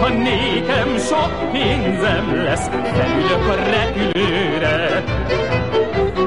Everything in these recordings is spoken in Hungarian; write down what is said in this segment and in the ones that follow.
ha nékem sok pénzem lesz, felülök a repülőre.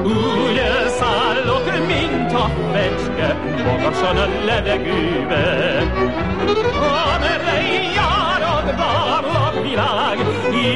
Úgy szállok, mint a fecske, magasan a levegőbe.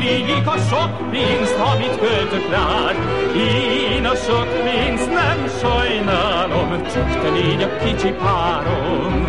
Irigyik a sok pénzt, amit költök rád. Én a sok pénzt nem sajnálom, csak te légy a kicsi párom.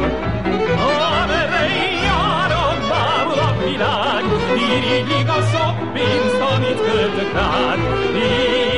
világ, irigylik a sok pénzt, amit költök rád.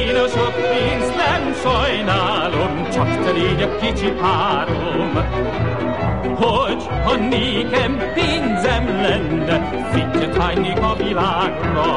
Én a sok pénzt nem sajnálom, csak te légy a kicsi párom. Hogy ha nékem lenne, hánynék a világra.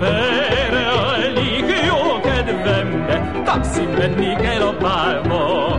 Felrealik jó kedvembe, taxin mennék el a bálba.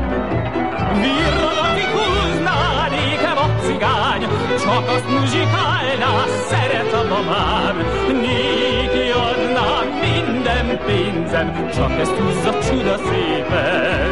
Virradati húzná nékem a cigány, csak azt muzsikálná, szeret a mamám. Néki adnám minden pénzem, csak ezt húzza csuda szépen.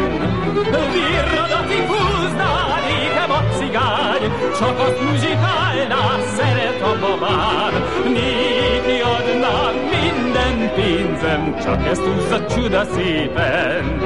Virradati húzná nékem a cigány, csak azt muzsikálná, szeret a mamám. Néki adnám minden pénzem, csak ezt húzza csuda szépen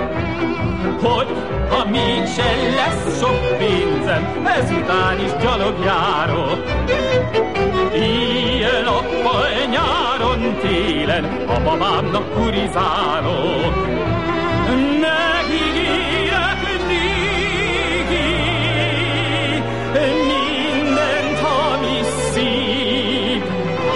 hogy ha mégse lesz sok pénzem, ezután is gyalog járok. Éjjel-nappal, nyáron, télen, a babámnak kurizálok.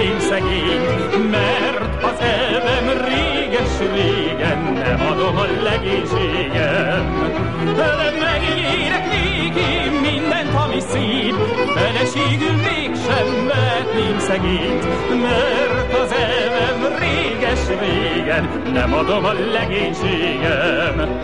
Vehetnék szegény, mert az elvem régen nem adom a legénységem. De megígérek néki mindent, ami szép, feleségül mégsem vetném szegényt, mert az elvem réges régen nem adom a legénységem.